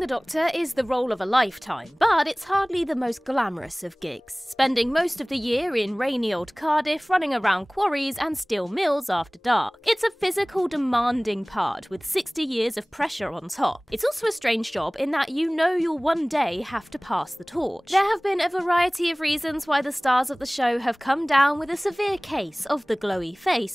the Doctor is the role of a lifetime, but it's hardly the most glamorous of gigs, spending most of the year in rainy old Cardiff running around quarries and steel mills after dark. It's a physical, demanding part with 60 years of pressure on top. It's also a strange job in that you know you'll one day have to pass the torch. There have been a variety of reasons why the stars of the show have come down with a severe case of the glowy face,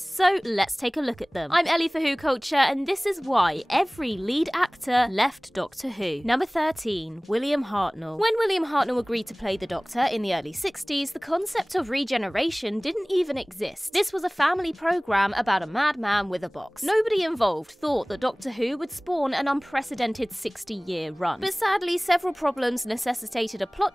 so let's take a look at them. I'm Ellie for Who Culture, and this is why every lead actor left Doctor Who. Number 13, William Hartnell. When William Hartnell agreed to play the Doctor in the early 60s, the concept of regeneration didn't even exist. This was a family program about a madman with a box. Nobody involved thought that Doctor Who would spawn an unprecedented 60 year run. But sadly, several problems necessitated a plot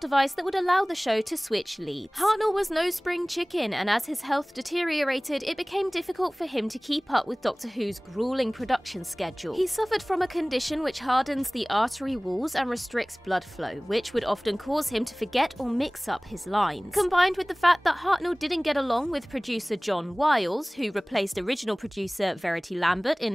device that would allow the show to switch leads. Hartnell was no spring chicken, and as his health deteriorated, it became difficult for him to keep up with Doctor Who's grueling production schedule. He suffered from a condition which hardens the artery walls and restricts blood flow, which would often cause him to forget or mix up his lines. Combined with the fact that Hartnell didn't get along with producer John Wiles, who replaced original producer Verity Lambert in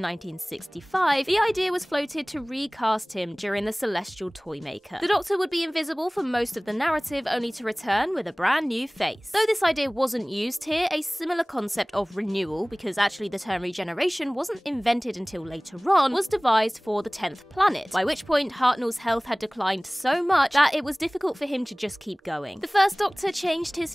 1965, the idea was floated to recast him during The Celestial Toymaker. The Doctor would be invisible for most of the narrative, only to return with a brand new face. Though this idea wasn't used here, a similar concept of renewal, because actually the term regeneration wasn't invented until later on, was devised for the 10th planet, by which point Hartnell's health had declined so much that it was difficult for him to just keep going. The first Doctor changed his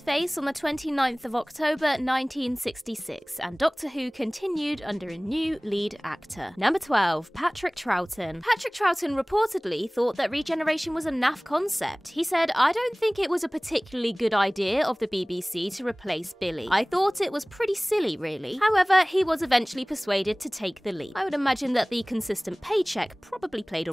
face on the 29th of October 1966, and Doctor Who continued under a new lead actor. Number 12, Patrick Troughton. Patrick Troughton reportedly thought that regeneration was a naff concept. He said, I don't think it was a particularly good idea of the BBC to replace Billy. I thought it was pretty silly, really. However, he was eventually persuaded to take the leap. I would imagine that the consistent paycheck probably played a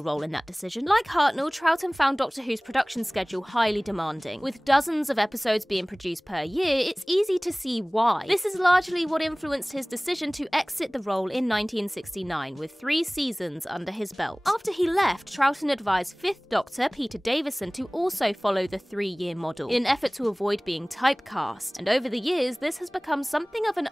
role in that decision. Like Hartnell, Troughton found Doctor Who's production schedule highly demanding. With dozens of episodes being produced per year, it's easy to see why. This is largely what influenced his decision to exit the role in 1969, with three seasons under his belt. After he left, Troughton advised Fifth Doctor Peter Davison to also follow the three-year model, in an effort to avoid being typecast. And over the years, this has become something of an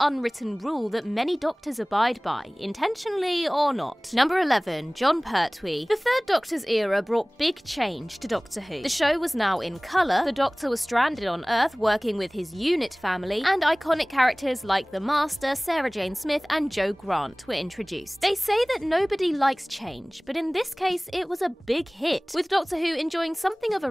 unwritten rule that many doctors abide by, intentionally or not. Number 11, Jon Pertwee. The Third Doctor's era brought big change to Doctor Who. The show was now in colour, the Doctor was stranded on Earth working with his unit family, and iconic characters like the Master, Sarah Jane Smith, and Jo Grant were introduced. They say that nobody likes change, but in this case, it was a big hit, with Doctor Who enjoying something of a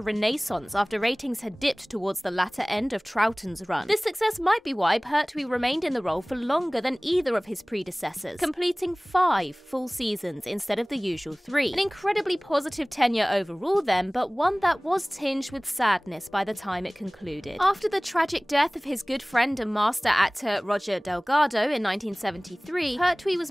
renaissance after ratings had dipped towards the latter end of Troughton's run. This success might be why Pertwee remained in the role for longer than either of his predecessors, completing five full seasons instead of the usual three. An incredibly positive tenure overall then, but one that was tinged with sadness by the time it concluded. After the tragic death of his good friend and master actor Roger Delgado in 1973, Pertwee was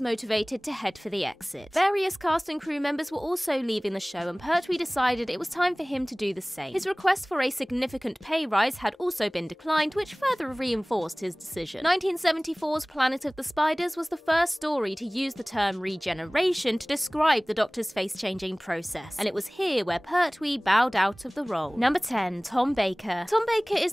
motivated to head for the exit. Various cast and crew members were also leaving the show and Pertwee decided it was time for him to do the same. His request for a significant pay rise had also been declined, which further reinforced his decision. 1974's Planet of the Spiders was the first story to use the term regeneration to describe the Doctor's face-changing process, and it was here where Pertwee bowed out of the role. Number 10, Tom Baker. Tom Baker is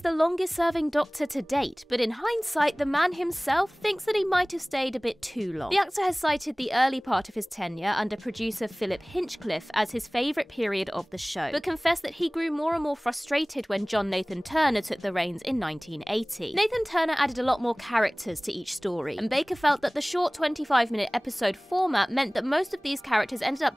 the longest-serving Doctor to date, but in hindsight, the man himself thinks that he might have stayed a bit too long. The actor has cited the early part of his tenure under producer Philip Hinchcliffe as his favourite period of the show, but confessed that he grew more and more frustrated when John Nathan Turner took the reins in 1980. Nathan Turner added a lot more characters to each story, and Baker felt that the short 25 minute episode format meant that most of these characters ended up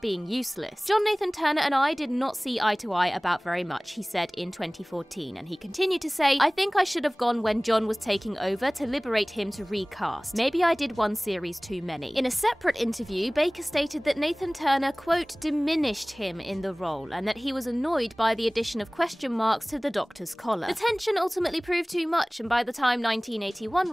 being useless. John Nathan Turner and I did not see eye to eye about very much, he said in 2014, and he continued to say, I think I should have gone when John was taking over to liberate him to recast. Maybe I did one series too many. In a separate interview, Baker stated that Nathan Turner, quote, diminished him in the role and that he was annoyed by the addition of question marks to the Doctor's collar. The tension ultimately proved too much, and by the time 1981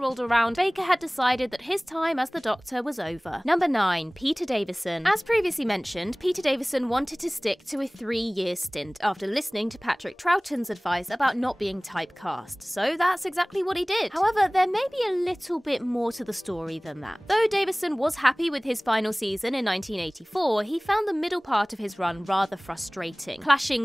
rolled around, Baker had decided that his time as the Doctor was over. Number 9. Peter Davison. As previously mentioned, Peter Davison wanted to stick to a three-year stint after listening to Patrick Troughton's advice about not being typecast, so that's exactly what he did. However, there may be a little bit more to the story than that. Though Davison was happy with his final season in 1984, he found the middle part of his run rather frustrating, clashing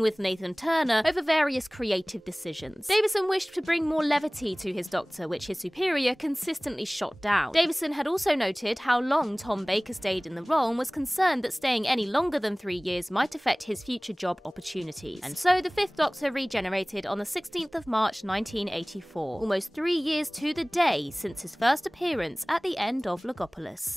with Nathan Turner over various creative decisions. Davison wished to bring more levity to his Doctor, which his superior consistently shot down. Davison had also noted how long Tom Baker stayed in the role and was concerned that staying any longer than three years might might affect his future job opportunities. And so the Fifth Doctor regenerated on the 16th of March 1984, almost three years to the day since his first appearance at the end of Logopolis.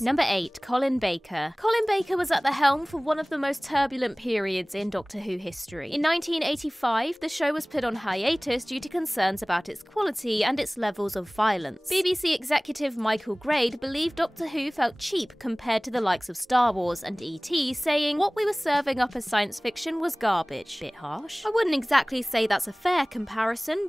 Number 8. Colin Baker Colin Baker was at the helm for one of the most turbulent periods in Doctor Who history. In 1985, the show was put on hiatus due to concerns about its quality and its levels of violence. BBC executive Michael Grade believed Doctor Who felt cheap compared to the likes of Star Wars and E.T., saying what we were serving up science fiction was garbage. Bit harsh. I wouldn't exactly say that's a fair comparison,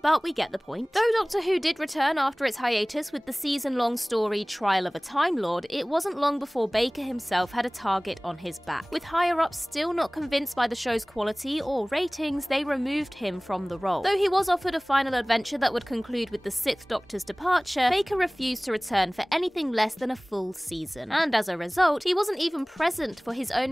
but we get the point. Though Doctor Who did return after its hiatus with the season-long story Trial of a Time Lord, it wasn't long before Baker himself had a target on his back. With higher-ups still not convinced by the show's quality or ratings, they removed him from the role. Though he was offered a final adventure that would conclude with the Sixth Doctor's departure, Baker refused to return for anything less than a full season. And as a result, he wasn't even present for his own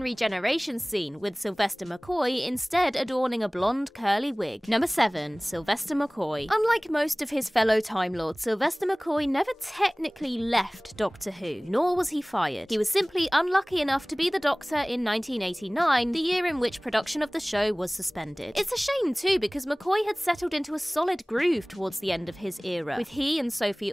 regeneration scene, with Sylvester McCoy instead adorning a blonde curly wig. Number 7. Sylvester McCoy Unlike most of his fellow Time Lords, Sylvester McCoy never technically left Doctor Who, nor was he fired. He was simply unlucky enough to be the Doctor in 1989, the year in which production of the show was suspended. It's a shame too, because McCoy had settled into a solid groove towards the end of his era, with he and Sophie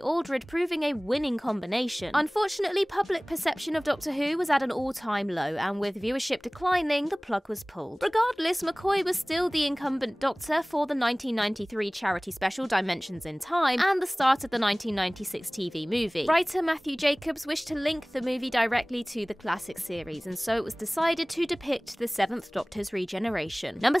Aldred proving a winning combination. Unfortunately, public perception of Doctor Who was at an all-time low, and with viewership declining, the plug was pulled. Regardless, McCoy was still the incumbent Doctor for the 1993 charity special Dimensions in Time and the start of the 1996 TV movie. Writer Matthew Jacobs wished to link the movie directly to the classic series, and so it was decided to depict the Seventh Doctor's regeneration. Number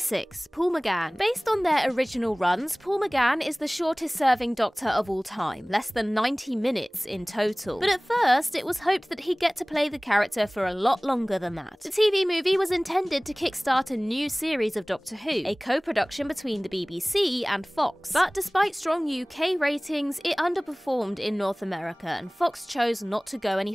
6. Paul McGann Based on their original runs, Paul McGann is the shortest serving Doctor of all time, less than 90 minutes in total. But at first, it was hoped that he'd get to play the character for a lot longer than that. The TV movie was intended to kickstart a new series of Doctor Who, a co-production between the BBC and Fox. But despite strong UK ratings, it underperformed in North America, and Fox chose not to go any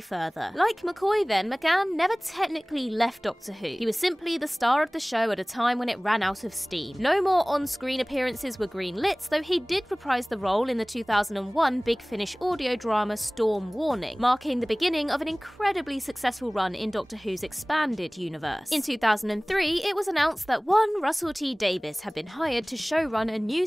further. Like McCoy then, McGann never technically left Doctor Who. He was simply the star of the show at a time when it ran out of steam. No more on-screen appearances were greenlit, though he did reprise the role in the 2001 Big Finish audio drama Storm Warning, marking the beginning of an incredibly successful run in Doctor Who's expanded universe. In 2003, it was announced that one Russell T Davies had been hired to showrun a new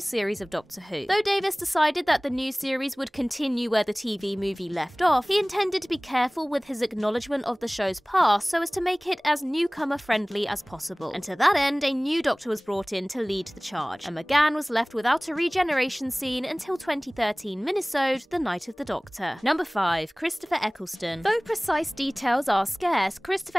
series of Doctor Who. Though Davies decided that the new series would continue where the TV movie left off, he intended to be careful with his acknowledgement of the show's past so as to make it as newcomer friendly as possible. And to that end, a new Doctor was brought in to lead the charge, and McGann was left without a regeneration scene until 2013 minisode The Night of the Doctor. Number 5. Christopher Eccleston Though precise details are scarce, Christopher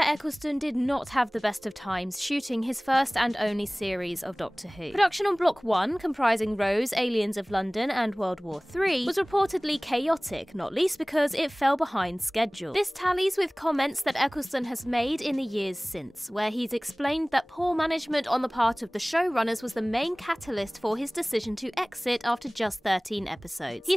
Eccleston did not have the best of times shooting his first and only series of Doctor Who. Production on Block 1, comprising Rose, Aliens of London, and World War III, was reportedly chaotic, not least because it fell behind schedule. This tallies with comments that Eccleston has made in the years since, where he's explained that poor management on the part of the showrunners was the main catalyst for his decision to exit after just 13 episodes. He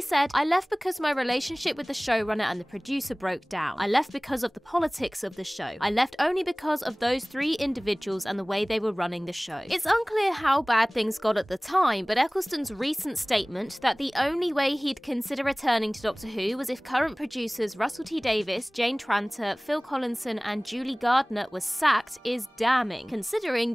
said, I left because my relationship with the showrunner and the producer broke down. I left because of the politics of the show. I left only because of those three individuals and the way they were running the show. It's unclear how bad things got at the time, but Eccleston's recent statement that the only way he'd consider returning to Doctor Who was if current producers Russell T Davies, Jane Tranter, Phil Collinson, and Julie Gardner were sacked is damning, considering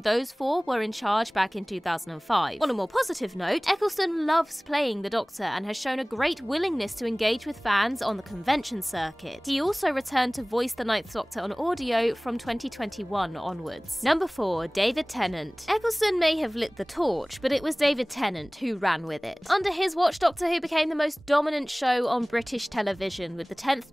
those four were in charge back in 2005. On a more positive note, Eccleston loves playing the Doctor and has shown a great willingness to engage with fans on the convention circuit. He also returned to voice the Ninth Doctor on audio from 2021 onwards. Number 4. David Tennant Eccleston may have lit the torch, but it was David Tennant who ran with it. Under his watch, Doctor Who became the most dominant show on British television, with the 10th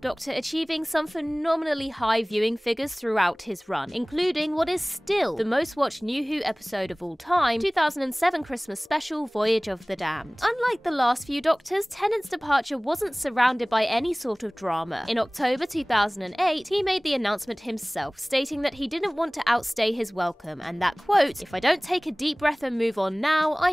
Doctor achieving some phenomenally high viewing figures throughout his run, including what is still the most watched New Who episode of all time, 2007 Christmas special Voyage of the Damned. Unlike the last few Doctors, Tennant's departure wasn't surrounded by any sort of drama. In October 2008, he made the announcement himself, stating that he didn't want to outstay his welcome, and that, quote, if I don't take a deep breath and move on now, I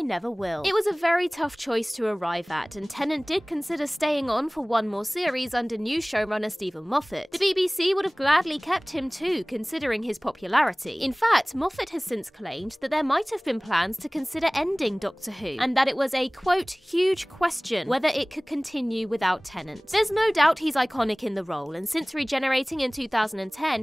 never will. It was a very tough choice to arrive at, and Tennant did consider staying on for one more series under new showrunner Steven Moffat. The BBC would have gladly kept him too, considering his popularity. In fact, Moffat has since claimed that there might have been plans to consider ending Doctor Who, and that it was a, quote, huge question whether it could continue without Tennant. There's no doubt he's iconic in the role, and since regenerating in 2010,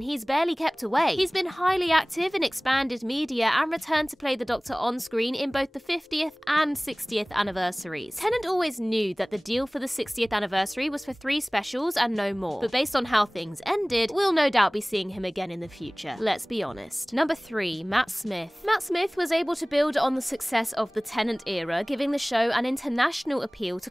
he's barely kept away. He's been highly active in expanded media and returned to play the Doctor on screen in both the 50th and 60th anniversaries. Tennant always knew that the deal for the 60th anniversary was for three specials and no more, but based on how things ended, we'll no doubt be seeing him again in the future. Let's be honest. Number 3. Matt Smith. Matt Smith was able to build on the success of the Tennant era, giving the show an international appeal to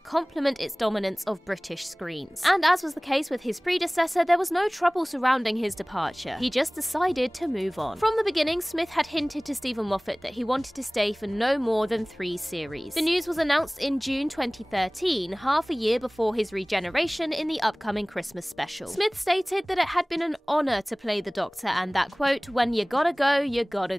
complement its dominance of British screens. And as was the case with his predecessor, there was no trouble surrounding his departure. He just decided to move on. From the beginning, Smith had hinted to Steven Moffat that he wanted to stay for no more than three series. The news was announced in June 2013, half a year before his regeneration in the upcoming Christmas special. Smith stated that it had been an honour to play the Doctor and that, quote, when you gotta go, you gotta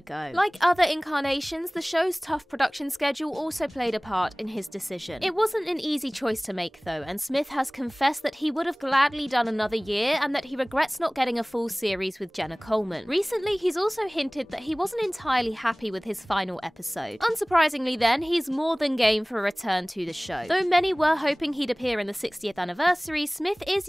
go. Like other incarnations, the show's tough production schedule also played a part in his decision. It wasn't an easy choice to make though, and Smith has confessed that he would have gladly done another year and that he regrets not getting a full series with Jenna Coleman. Recently, he's also hinted that he wasn't entirely happy with his final episode. Unsurprisingly then, he's more than game for a return to the show. Though many were hoping he'd appear in the 60th anniversary, Smith is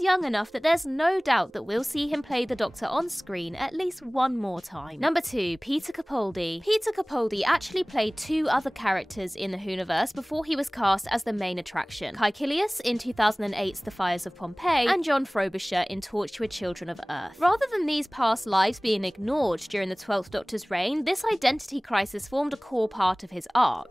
young enough that there's no doubt that we'll see him play the Doctor on screen at least one more time. Number 2. Peter Capaldi. Peter Capaldi actually played two other characters in the Whoniverse before he was cast as the main attraction. Caecilius in 2008's The Fires of Pompeii and John Frobisher in Torchwood Children of Earth. Rather than these past lives being ignored during the 12th Doctor's reign, this identity crisis formed a core part of his arc.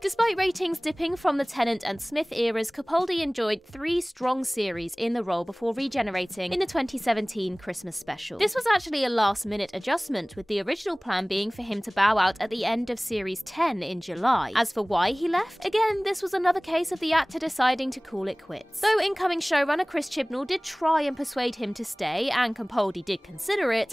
Despite ratings dipping from the Tennant and Smith eras, Capaldi enjoyed three strong series in the role before regenerating in the 2017 Christmas special. This was actually a last minute adjustment, with the original plan being for him to bow out at the end of series 10 in July. As for why he left, again, this was another case of the actor deciding to call it quits. Though incoming showrunner Chris Chibnall did try and persuade him to stay, and Capaldi did consider it,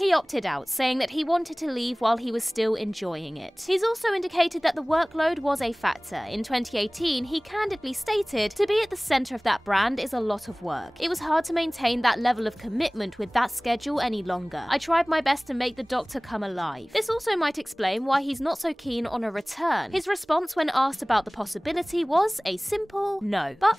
he opted out, saying that he wanted to leave while he was still enjoying it. He's also indicated that the workload was a factor. In 2018, he candidly stated, to be at the centre of that brand is a lot of work. It was hard to maintain that level of commitment with that schedule any longer. I tried my best to make the Doctor come alive. This also might explain why he's not so keen on a return. His response when asked about the possibility was a simple no. But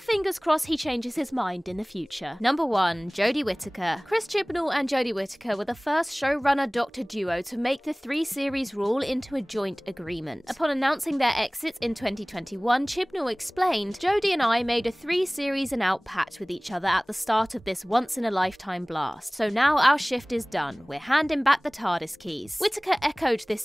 fingers crossed he changes his mind in the future. Number 1. Jodie Whittaker. Chris Chibnall and Jodie Whittaker were the first showrunner Doctor duo to make the three rule into a joint agreement. Upon announcing their exits in 2021, Chibnall explained, Jodie and I made a three series and out pact with each other at the start of this once in a lifetime blast. So now our shift is done. We're handing back the TARDIS keys. Whittaker echoed this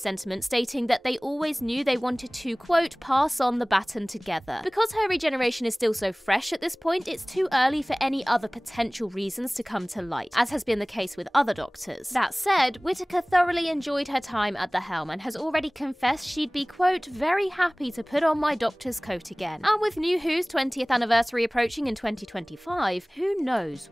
sentiment, stating that they always knew they wanted to, quote, pass on the baton together. Because her regeneration is still so fresh at this point, it's too early for any other potential reasons to come to light, as has been the case with other doctors. That said, Whittaker thoroughly enjoyed her time at the helm and has already confessed she'd be, quote, very happy to put on my doctor's coat again. And with New Who's 20th anniversary approaching in 2025, who knows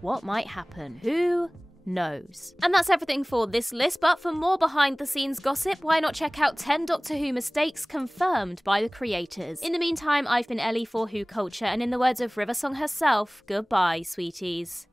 what might happen? Who knows. And that's everything for this list, but for more behind the scenes gossip, why not check out 10 Doctor Who mistakes confirmed by the creators. In the meantime, I've been Ellie for Who Culture, and in the words of River Song herself, goodbye, sweeties.